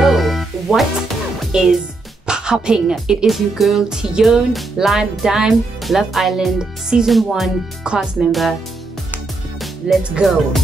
What is popping? It is your girl Tionè, Lime Dime, Love Island, Season 1 cast member. Let's go.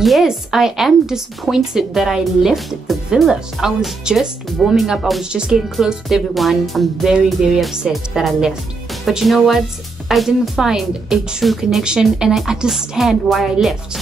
Yes, I am disappointed that I left the villa. I was just warming up, I was just getting close with everyone. I'm very, very upset that I left. But you know what? I didn't find a true connection and I understand why I left.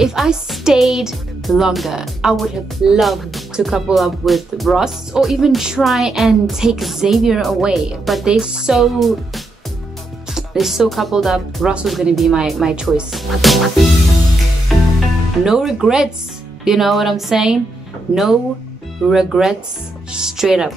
If I stayed longer, I would have loved to couple up with Ross or even try and take Xavier away. But they're so they're so coupled up. Ross was gonna be my, my choice. No regrets, you know what I'm saying? No regrets, straight up.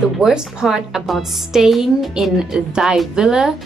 The worst part about staying in thy villa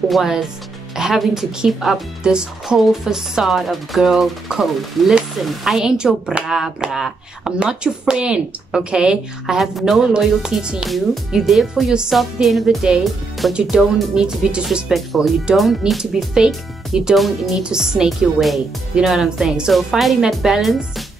was having to keep up this whole facade of girl code. Listen, I ain't your bra bra. I'm not your friend, okay? I have no loyalty to you. You're there for yourself at the end of the day, but you don't need to be disrespectful. You don't need to be fake. You don't need to snake your way. You know what I'm saying? So finding that balance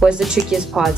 was the trickiest part.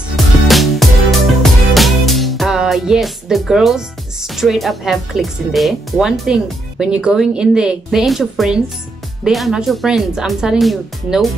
Uh, yes, the girls straight up have cliques in there. One thing, when you're going in there, they ain't your friends. They are not your friends. I'm telling you, nope.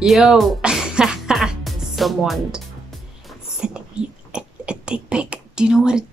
Yo, someone sending me a, a dick pic. Do you know what it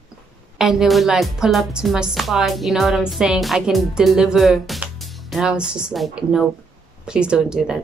and they would like pull up to my spot you know what i'm saying? I can deliver. And i was just like nope please don't do that.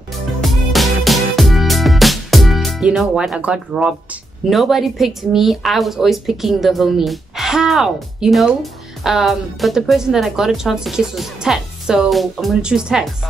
You know what? I got robbed. Nobody picked me. I was always picking the homie. How? You know um, but the person that i got a chance to kiss was tex so i'm gonna choose tex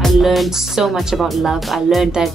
i learned so much about love i learned that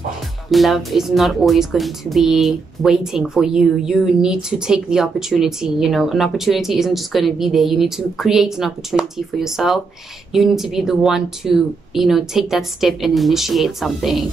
love is not always going to be waiting for you. You need to take the opportunity. You know, an opportunity isn't just going to be there. You need to create an opportunity for yourself. You need to be the one to, you know, take that step and initiate something.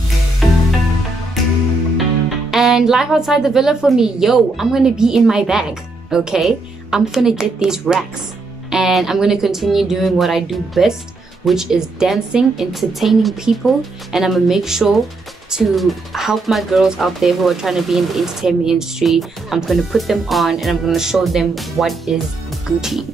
And life outside the villa for me, yo, I'm going to be in my bag, okay? I'm to get these racks and I'm to continue doing what I do best, which is dancing, entertaining people, and I'm to make sure to help my girls out there who are trying to be in the entertainment industry. I'm to put them on and I'm to show them what is Gucci.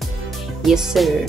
Yes, sir.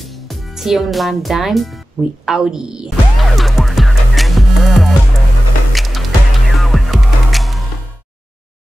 Tionè Lime Dime, we outie.